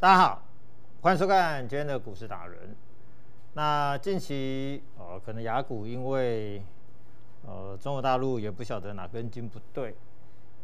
大家好，欢迎收看今天的股市达人。那近期呃，可能雅股因为呃中国大陆也不晓得哪根筋不对，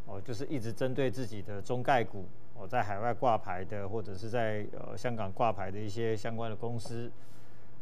哦，就是一直针对自己的中概股，哦，在海外挂牌的或者是在呃香港挂牌的一些相关的公司，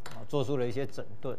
啊，做出了一些整顿。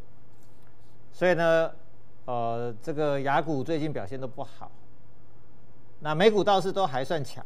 所以呢，呃，这个雅股最近表现都不好，那美股倒是都还算强，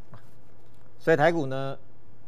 所以台股呢。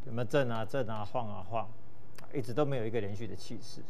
有没有震啊震啊晃啊晃，一直都没有一个连续的气势。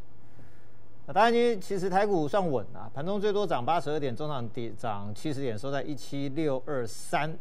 那当然，因为其实台股算稳啊，盘中最多涨八十二点，中场跌涨七十点，收在一七六二三。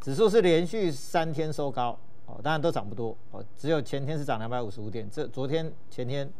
指数是连续三天收高哦，当然都涨不多哦，只有前天是涨两百五十五点，这昨天前天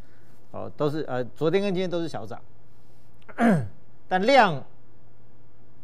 哦都是呃昨天跟今天都是小涨，但量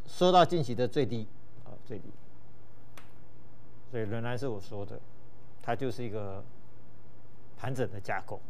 收到近期的最低啊最低。所以仍然是我说的，它就是一个盘整的架构。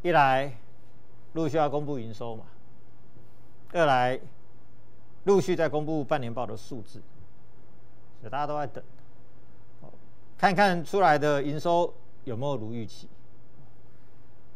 一来陆续要公布营收嘛，二来陆续在公布半年报的数字，所以大家都在等，看看出来的营收有没有如预期，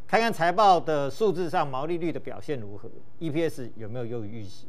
看看财报的数字上毛利率的表现如何，EPS 有没有优于预期。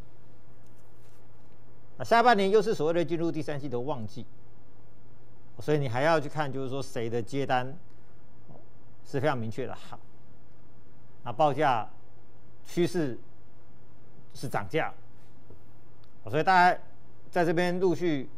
那下半年又是所谓的进入第三季的旺季，所以你还要去看，就是说谁的接单是非常明确的好，那报价趋势是涨价，所以大家在这边陆续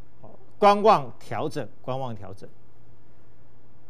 观望调整，观望调整。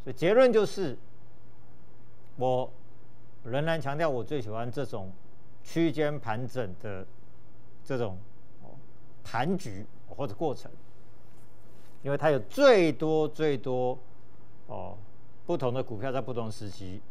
所以结论就是，我仍然强调，我最喜欢这种区间盘整的这种。盘局或者过程，因为它有最多最多哦不同的股票在不同时期，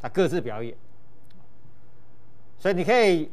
它各自表演，所以你可以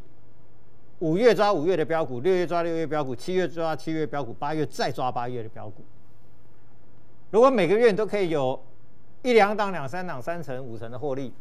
五月抓五月的标股，六月抓六月标股，七月抓七月标股，八月再抓八月的标股。如果每个月你都可以有一两档、两三档、三成、五成的获利，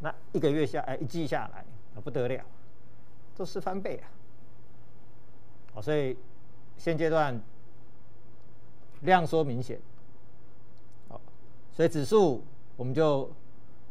那一个月下哎一季下来啊不得了，都是翻倍啊！哦，所以现阶段量缩明显，哦，所以指数我们就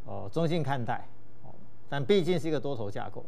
哦中性看待，哦，但毕竟是一个多头架构，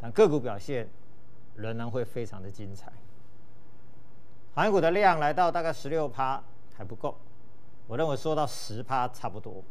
但个股表现仍然会非常的精彩。航股的量来到大概十六趴还不够，我认为说到十趴差不多，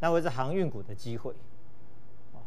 那会是航运股的机会，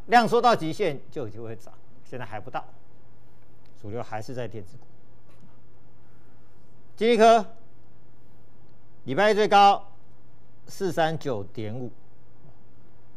量缩到极限就有机会涨，现在还不到。主流还是在电子股。金立科礼拜一最高四三九点五，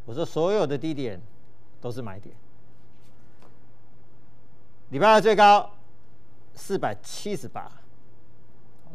我说所有的低点都是买点。礼拜二最高四百七十八，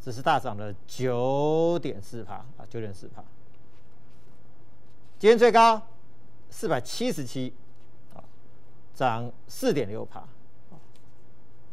这是大涨了九点四帕啊，九点四帕。今天最高四百七十七，啊，涨四点六帕。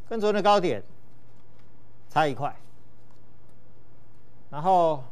跟昨天的高点差一块，然后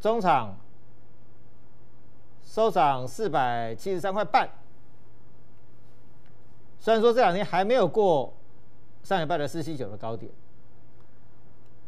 中场收涨四百七十三块半。虽然说这两天还没有过上礼拜的四七九的高点，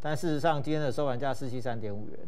但事实上今天的收盘价四七三点五元，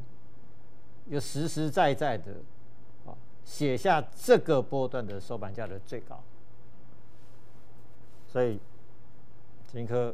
又实实在在的啊写下这个波段的收盘价的最高。所以，金科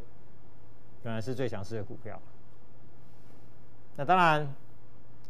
原来是最强势的股票。那当然，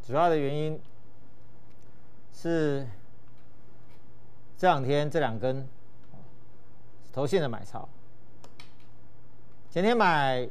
主要的原因是这两天这两根头线的买超。前天买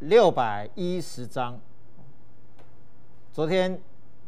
六百一十张，昨天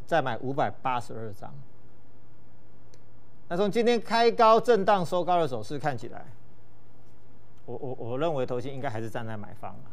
再买五百八十二张。那从今天开高震荡收高的走势看起来。我我我认为头信应该还是站在买方啊，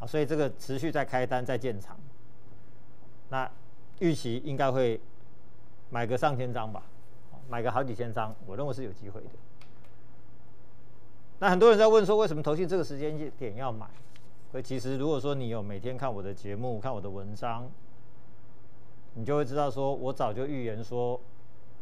啊，所以这个持续在开单在建仓，那预期应该会买个上千张吧，买个好几千张，我认为是有机会的。那很多人在问说，为什么投信这个时间点要买？所以其实如果说你有每天看我的节目、看我的文章，你就会知道说我早就预言说。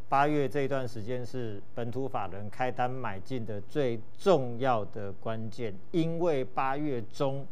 八月这一段时间是本土法人开单买进的最重要的关键，因为八月中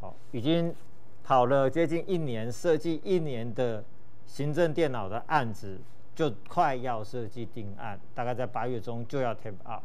哦，已经跑了接近一年，设计一年的行政电脑的案子，就快要设计定案，大概在八月中就要 tap out。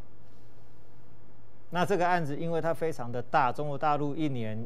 那这个案子因为它非常的大，中国大陆一年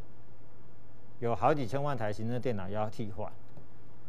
有好几千万台行政电脑要替换，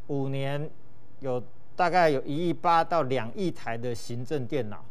五年有大概有一亿八到两亿台的行政电脑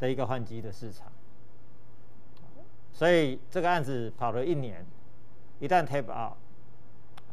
的一个换机的市场。所以这个案子跑了一年，一旦 tape out，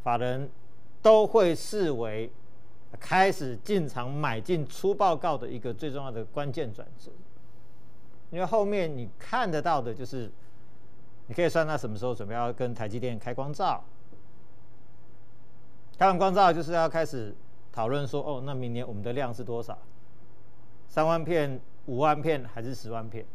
法人都会视为开始进场买进出报告的一个最重要的关键转折。因为后面你看得到的就是，你可以算他什么时候准备要跟台积电开光照，开完光照就是要开始讨论说，哦，那明年我们的量是多少？三万片、五万片还是十万片？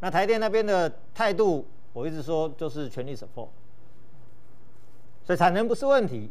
那台电那边的态度，我一直说就是全力 support，所以产能不是问题，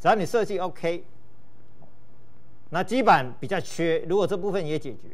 只要你设计 OK，那基板比较缺，如果这部分也解决，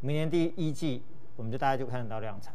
明年第一季我们就大家就看得到量产。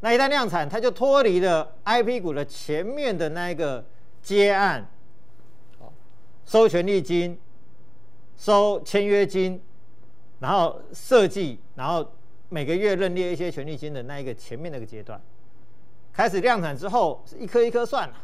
那一旦量产，它就脱离了 IP 股的前面的那一个接案，收权利金，收签约金。然后设计，然后每个月认列一些权利金的那一个前面那个阶段，开始量产之后是一颗一颗算了。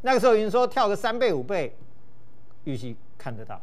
那个时候已经说跳个三倍五倍，预期看得到。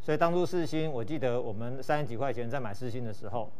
所以当初四星，我记得我们三十几块钱在买四星的时候，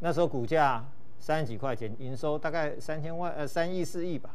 那时候股价三十几块钱，营收大概三千万呃三亿四亿吧。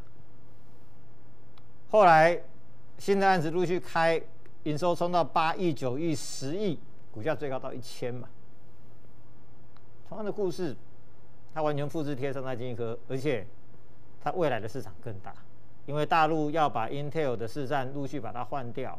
后来新的案子陆续开。营收冲到八亿、九亿、十亿，股价最高到一千嘛。同样的故事，它完全复制贴上在金科，而且它未来的市场更大，因为大陆要把 Intel 的市占陆续把它换掉，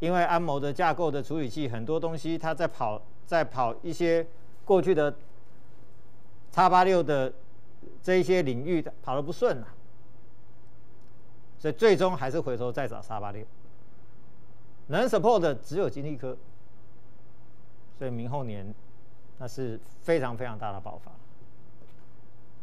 因为安谋的架构的处理器很多东西，它在跑在跑一些过去的叉八六的这一些领域的跑得不顺了，所以最终还是回头再找叉八六。能 support 的只有金立科，所以明后年那是非常非常大的爆发。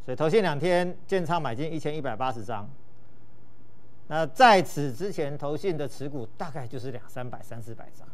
所以头先两天建仓买进一千一百八十张，那在此之前投信的持股大概就是两三百、三四百张，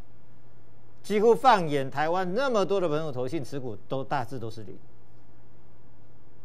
几乎放眼台湾那么多的朋友投信持股都大致都是零，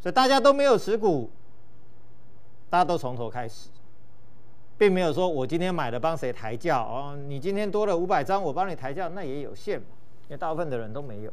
所以大家都没有持股，大家都从头开始。并没有说，我今天买了帮谁抬轿哦？你今天多了五百张，我帮你抬轿，那也有限嘛，因为大部分的人都没有。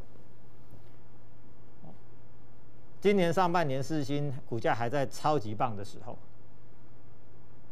今年上半年四星股价还在超级棒的时候，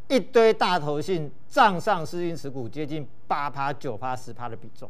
一堆大头信账上四星持股接近八趴、九趴、十趴的比重。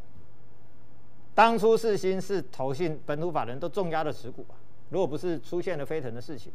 当初四星是投信本土法人都重压的持股啊，如果不是出现了飞腾的事情，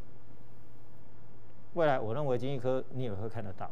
未来我认为金一科你也会看得到。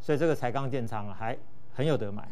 所以这个才刚建仓啊，还很有得买。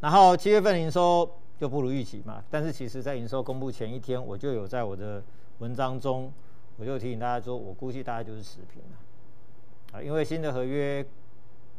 然后七月份营收就不如预期嘛，但是其实在营收公布前一天，我就有在我的文章中，我就提醒大家说，我估计大概就是持平了，啊，因为新的合约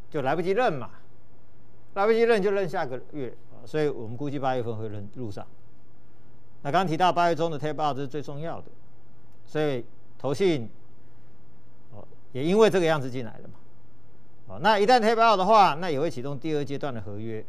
就来不及认嘛，来不及认就认下个月啊，所以我们估计八月份会认路上。那刚刚提到八月中的 tap out 是最重要的，所以投信哦也因为这个样子进来的嘛。哦，那一旦 tap out 的话，那也会启动第二阶段的合约。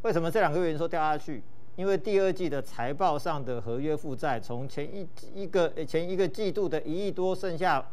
为什么这两个月营收掉下去？因为第二季的财报上的合约负债从前一一个前一个季度的一亿多，剩下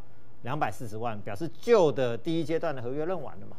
两百四十万，表示旧的第一阶段的合约认完了嘛？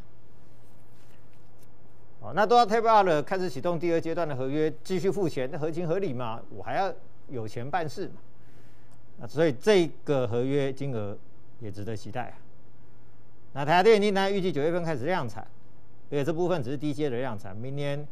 哦，那都要 tap out 了，开始启动第二阶段的合约，继续付钱，那合情合理嘛？我还要有钱办事嘛？那所以这个合约金额也值得期待啊。那台电订单预计九月份开始量产，而且这部分只是低阶的量产，明年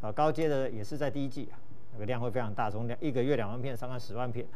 啊高阶的也是在第一季啊，那个量会非常大，从两一个月两万片上到十万片。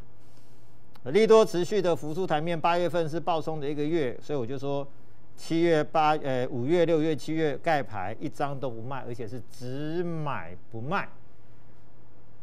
利多持续的浮出台面，八月份是暴冲的一个月，所以我就说七月八呃五月六月七月盖牌一张都不卖，而且是只买不卖。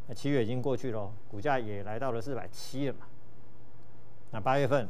那七月已经过去了，股价也来到了四百七了嘛。那八月份。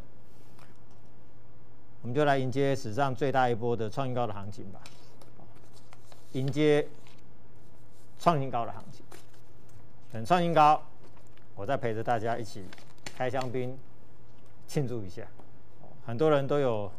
我们就来迎接史上最大一波的创新高的行情吧，迎接创新高的行情。等创新高，我再陪着大家一起开香槟庆祝一下。很多人都有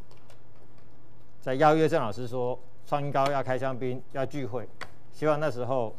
在邀约郑老师说创新高要开香槟要聚会，希望那时候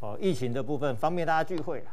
哦疫情的部分方便大家聚会了，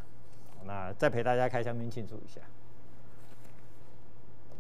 那再陪大家开香槟庆祝一下。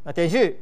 那点续，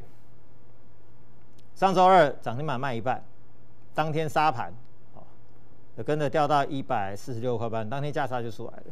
上周二涨停板卖一半，当天杀盘，哦，就跟着掉到一百四十六块半，当天价差就出来了。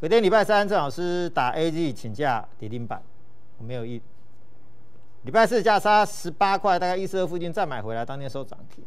隔天礼拜三，郑老师打 A G 请假跌停板，我没有印。礼拜四价差十八块，大概一四二附近再买回来，当天收涨停。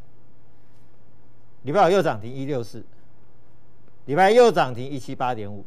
礼拜五又涨停一六四，礼拜又涨停一七八点五，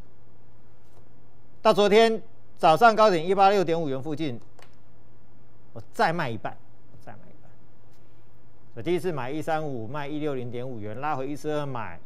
到昨天早上高点一八六点五元附近，我再卖一半，再卖一半。我第一次买一三五，卖一六零点五元，拉回一四二买，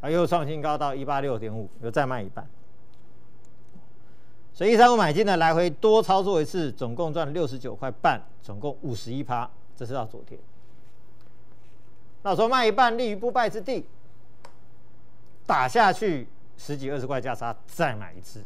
啊又创新高到一八六点五，又再卖一半。所以一三五买进的来回多操作一次，总共赚六十九块半，总共五十一趴。这是到昨天。那我说卖一半立于不败之地，打下去十几二十块价差再买一次。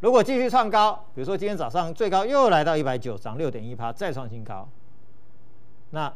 如果继续创高，比如说今天早上最高又来到一百九，涨六点一趴，再创新高，那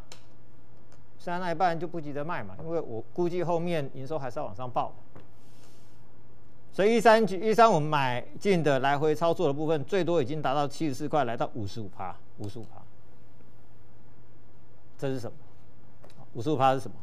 剩下那一半就不急着卖嘛，因为我估计后面营收还是要往上报。所以一三一三我们买进的来回操作的部分，最多已经达到七十四块，来到五十五趴，五十五趴。这是什么？五十五趴是什么？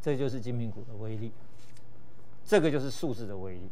这就是精品股的威力，这个就是数字的威力。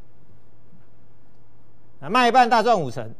啊卖一半大赚五成，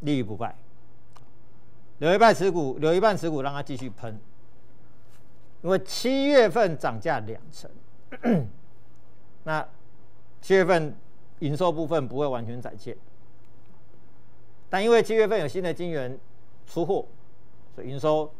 立于不败。留一半持股，留一半持股，让它继续喷。因为七月份涨价两成。那七月份营收部分不会完全展现，但因为七月份有新的晶圆出货，所以营收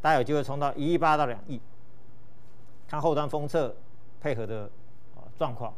大家有机会冲到一亿八到两亿。看后端封测配合的啊状况，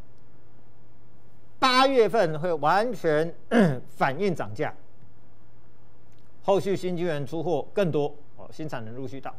八月份会完全 反映涨价，后续新晶圆出货更多哦，新产能陆续到，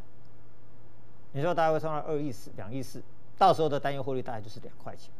你说大概会冲到二亿四、两亿四。到时候的单月获利大概就是两块钱，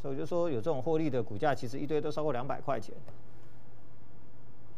所以我就说有这种获利的股价，其实一堆都超过两百块钱，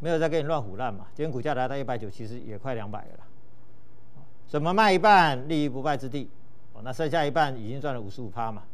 没有在给你乱胡乱嘛。今天股价来到一百九，其实也快两百了。怎么卖一半，立于不败之地。哦，那剩下一半已经赚了五十五趴嘛。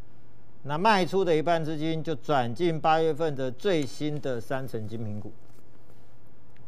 那卖出的一半资金就转进八月份的最新的三成精品股，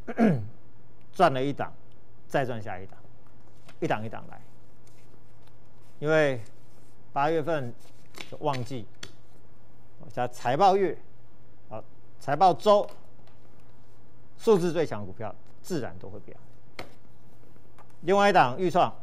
赚了一档，再赚下一档，一档一档来。因为八月份旺季，加财报月，啊，财报周，数字最强股票自然都会变。另外一档预创，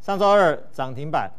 上周二涨停板，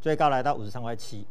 最高来到五十三块七。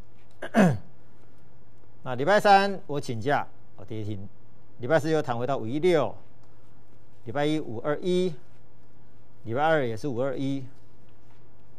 那礼拜三我请假，我跌停。礼拜四又弹回到五一六，礼拜一五二一，礼拜二也是五二一。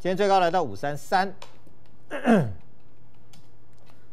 今天最高来到五三三，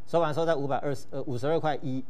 收盘收在五百二十呃五十二块一，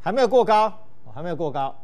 还没有过高，还没有过高，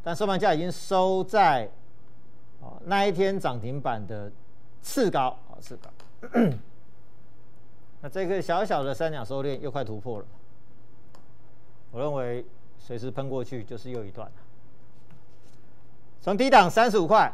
但收盘价已经收在哦那一天涨停板的次高啊次高，那这个小小的三角收敛又快突破了，我认为随时喷过去就是又一段了，从低档三十五块，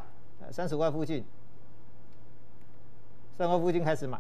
三十块附近。三块附近开始买，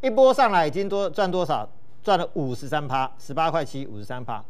一波上来已经多赚多少？赚了五十三趴，十八块七，五十三趴。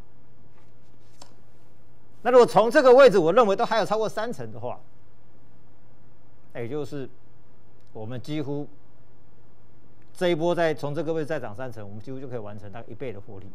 那如果从这个位置，我认为都还有超过三成的话，也就是我们几乎这一波再从这个位置再涨三成，我们几乎就可以完成大概一倍的获利。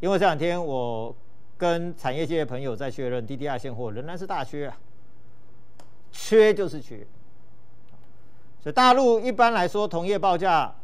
因为这两天我跟产业界的朋友在确认，DDR 现货仍然是大缺啊，缺就是缺。所以大陆一般来说，同业报价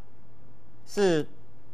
是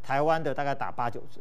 台湾的大概打八九折，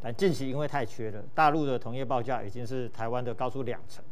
但近期因为太缺了，大陆的同业报价已经是台湾的高出两成。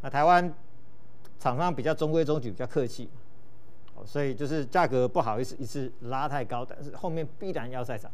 那台湾厂商比较中规中矩，比较客气，所以就是价格不好意思一次拉太高，但是后面必然要再涨，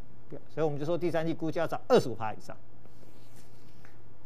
所以我们就说第三季估计要涨二十五趴以上。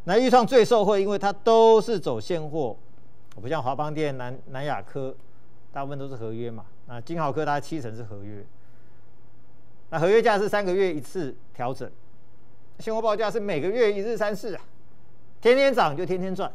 那预创最受惠，因为它都是走现货，不像华邦电、南南亚科，大部分都是合约嘛。那金豪科大概七成是合约，那合约价是三个月一次调整，现货报价是每个月一日三次啊，天天涨就天天赚，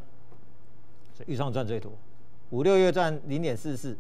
所以预创赚最多，五六月赚零点四四，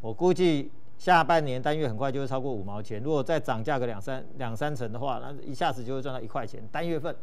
我估计下半年单月很快就会超过五毛钱，如果再涨价个两三两三成的话，那一下子就会赚到一块钱单月份。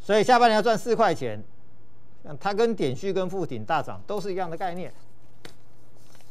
所以下半年要赚四块钱，它跟点序跟附顶大涨都是一样的概念。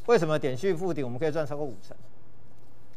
为什么点序附顶我们可以赚超过五成？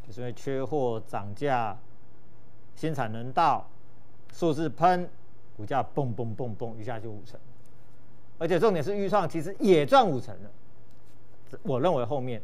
就是因为缺货涨价，新产能到，数字喷，股价蹦蹦蹦蹦一下就五成。而且重点是预创其实也赚五成了。我认为后面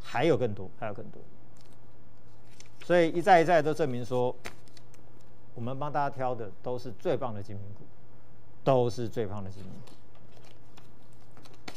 还有更多，还有更多。所以一再一再都证明说。我们帮大家挑的都是最棒的精品股，都是最棒的精品股。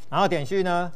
然后点序呢，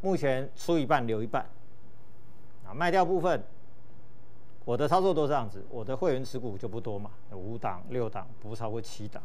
目前出一半留一半，啊，卖掉部分，我的操作都是这样子，我的会员持股就不多嘛，五档六档，不超过七档。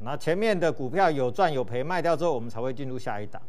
那前面的股票有赚有赔，卖掉之后，我们才会进入下一档。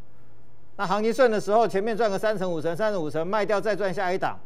那行情顺的时候，前面赚个三成五成，三成五成卖掉再赚下一档。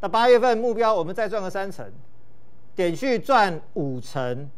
那八月份目标，我们再赚个三成。点序赚五成，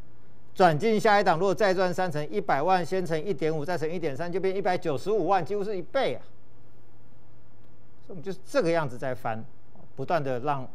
转进下一档，如果再赚三成，一百万先乘一点五，再乘一点三，就变一百九十五万，几乎是一倍啊！所以我们就是这个样子在翻，不断的让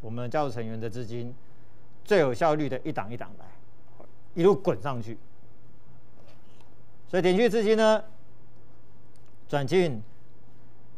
我们教育成员的资金最有效率的一档一档来，一路滚上去。所以点去资金呢，转进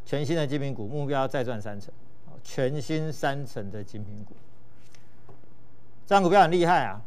全新的精品股，目标再赚三成，全新三成的精品股。这张股票很厉害啊，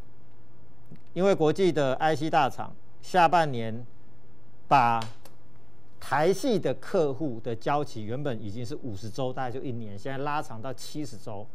因为国际的 IC 大厂下半年把台系的客户的交期原本已经是五十周，大概就一年，现在拉长到七十周，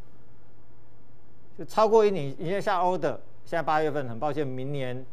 就超过一年。已经下 order，现在八月份，很抱歉，明年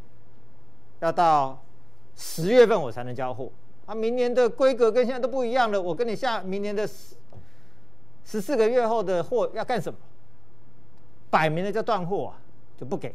要到十月份我才能交货。啊，明年的规格跟现在都不一样了，我跟你下明年的十十四个月后的货要干什么？摆明了叫断货啊，就不给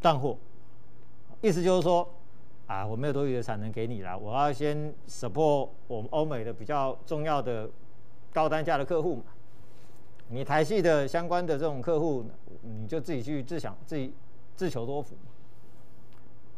断货，意思就是说啊，我没有多余的产能给你了，我要先 support 我们欧美的比较重要的高单价的客户嘛。你台系的相关的这种客户，你就自己去自想自己自求多福。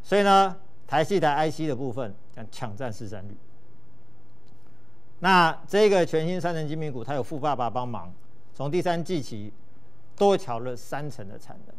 所以呢，台系的 IC 的部分讲抢占市占率。那这个全新三成精品股，它有富爸爸帮忙，从第三季起。多调了三成的产能，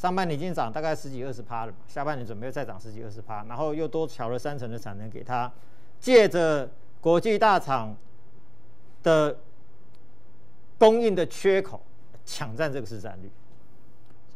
上半年已经涨大概十几二十趴了嘛，下半年准备再涨十几二十趴，然后又多调了三成的产能给他，借着国际大厂的供应的缺口抢占这个市占率。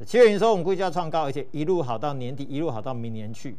七月营收我们估计要创高，而且一路好到年底，一路好到明年去，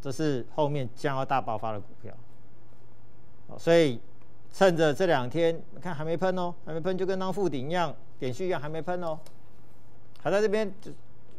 这是后面将要大爆发的股票，所以趁着这两天看还没喷哦，还没喷就跟当附顶一样。点序一样还没喷哦，还在这边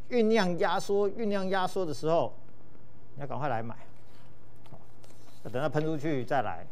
酝酿压缩、酝酿压缩的时候，你要赶快来买，等它喷出去再来，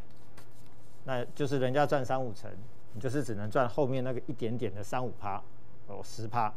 那就是人家赚三五成，你就是只能赚后面那个一点点的三五趴哦十趴，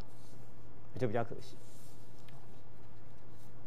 就比较可惜。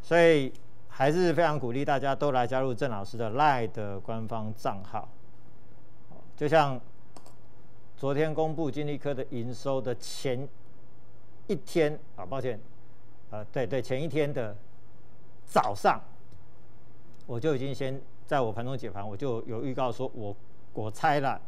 所以还是非常鼓励大家都来加入郑老师的赖的官方账号，就像。昨天公布金利科的营收的前一天啊，抱歉，呃，对对，前一天的早上，我就已经先在我盘中解盘，我就有预告说，我我猜了，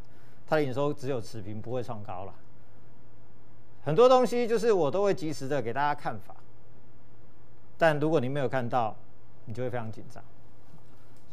它的营收只有持平，不会创高了。很多东西就是我都会及时的给大家看法，但如果你没有看到，你就会非常紧张。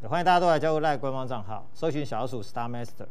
欢迎大家都来加入赖官方账号，搜寻小鼠 Star Master。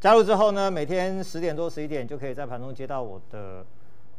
加入之后呢，每天十点多十一点就可以在盘中接到我的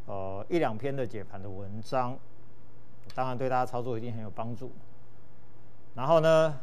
呃一两篇的解盘的文章，当然对大家操作一定很有帮助。然后呢，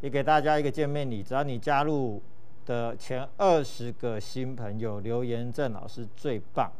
也给大家一个见面礼，只要你加入的前二十个新朋友留言郑老师最棒，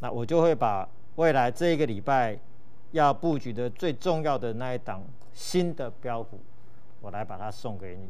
那我就会把未来这一个礼拜要布局的最重要的那一档新的标股，我来把它送给你，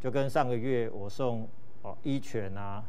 就跟上个月我送。哦，一拳啊，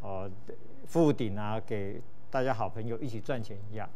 哦，富鼎啊，给大家好朋友一起赚钱一样，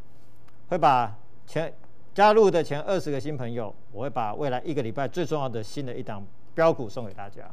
会把前加入的前二十个新朋友，我会把未来一个礼拜最重要的新的一档标股送给大家，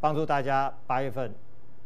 帮助大家八月份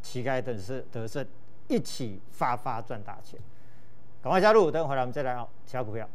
旗开得胜，得胜一起发发赚大钱。赶快加入，等会来我们再来聊其他股票。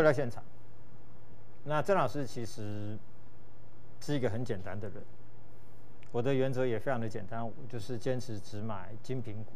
回到现场。那郑老师其实是一个很简单的人，我的原则也非常的简单，我就是坚持只买精品股。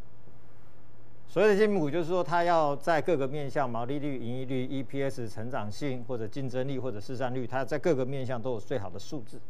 所谓的精品股，就是说它要在各个面向，毛利率、盈利率、EPS、成长性或者竞争力或者市占率，它在各个面向都有最好的数字。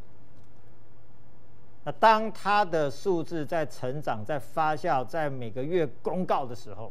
那当它的数字在成长、在发酵、在每个月公告的时候，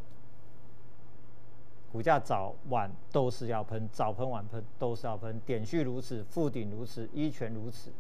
股价早晚都是要喷，早喷晚喷都是要喷，点序如此，附顶如此，一拳如此，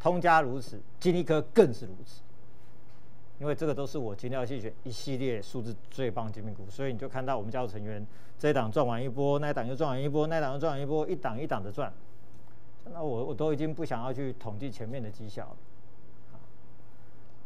通家如此，金立科更是如此。因为这个都是我精挑细选一系列数字最棒精品股，所以你就看到我们家族成员这一档赚完一波，那一档又赚完一波，那一档又赚完一波，一档一档的赚。那我我都已经不想要去统计前面的绩效了。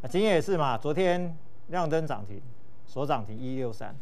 啊，今天也是嘛，昨天亮灯涨停，所涨停一六三。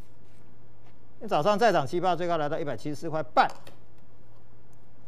你早上再涨七八，最高来到一百七十四块半，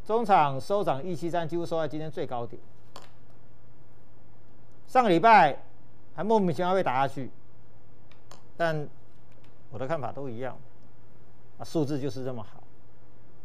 中场收涨一七三，几乎收在今天最高点。上个礼拜还莫名其妙被打下去，但我的看法都一样，啊，数字就是这么好，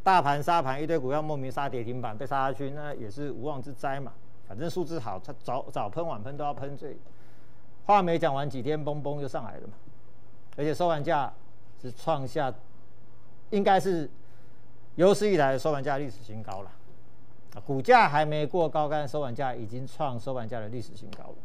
大盘杀盘一堆股票莫名杀跌停板被杀下去，那也是无妄之灾嘛。反正数字好，它早早喷晚喷都要喷这。话没讲完，几天嘣嘣就上来了嘛，而且收盘价。是创下，应该是有史以来的收盘价历史新高了，股价还没过高，但收盘价已经创收盘价的历史新高了，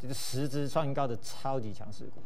就是实质创新高的超级强势股。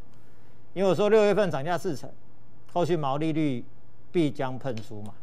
因为我说六月份涨价四成，后续毛利率必将喷出嘛，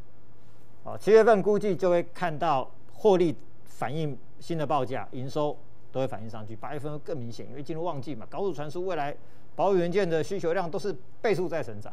哦，七月份估计就会看到获利反映新的报价，营收都会反映上去，八月份更明显，因为进入旺季嘛，高速传输未来。保元件的需求量都是倍数在成长，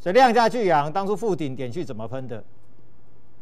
所以量价巨扬。当初附顶点去怎么喷的？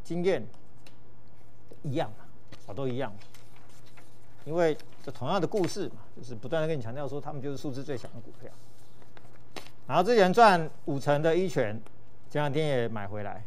经验一样嘛，啊，都一样。因为这同样的故事嘛，就是不断的跟你强调说，他们就是数字最强的股票。然后之前赚五成的一拳，前两天也买回来。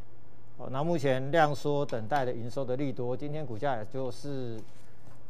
哦，那目前量缩等待的营收的利多，今天股价也就是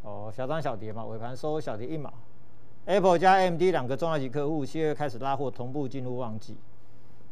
哦小涨小跌嘛，尾盘收小跌一毛。Apple 加 MD 两个重要级客户，七月开始拉货，同步进入旺季，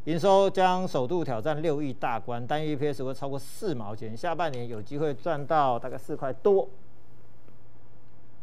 营收将首度挑战六亿大关，单月 EPS 会超过四毛钱，下半年有机会赚到大概四块多，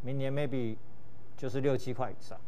明年 maybe 就是六七块以上。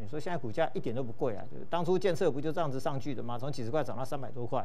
你说现在股价一点都不贵啊，就是当初建设不就这样子上去的吗？从几十块涨到三百多块，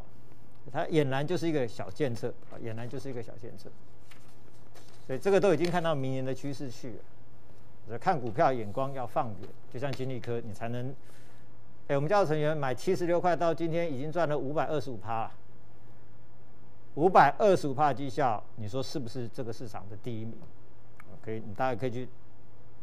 它俨然就是一个小建设啊，俨然就是一个小建设，所以这个都已经看到明年的趋势去了。看股票眼光要放远，就像金利科，你才能。哎，我们家的成员买七十六块，到今天已经赚了五百二十五趴，五百二十五趴绩效，你说是不是这个市场的第一名？可以，你大家可以去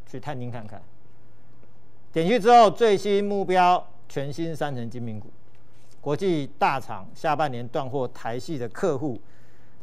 去探听看看。点去之后，最新目标，全新三层精品股，国际大厂下半年断货台系的客户，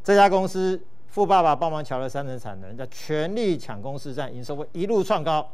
这家公司。富爸爸帮忙抢了三成产能，在全力抢攻势战，营收会一路创高，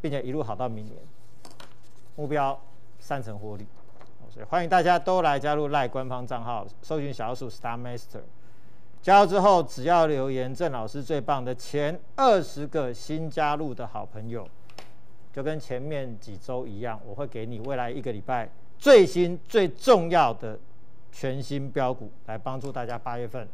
并且一路好到明年，目标三成获利。所以欢迎大家都来加入赖官方账号，搜寻小老鼠 Star Master，加入之后只要留言郑老师最棒的前二十个新加入的好朋友，就跟前面几周一样，我会给你未来一个礼拜最新最重要的全新标股，来帮助大家八月份。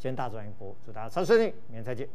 先大赚一波，祝大家超顺利，明天再见。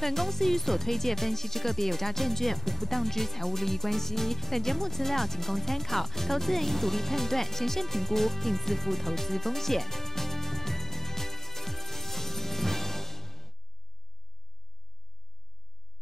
本公司与所推介分析之个别有价证券无不当之财务利益关系。本节目资料仅供参考，投资人应独立判断、审慎评估并自负投资风险。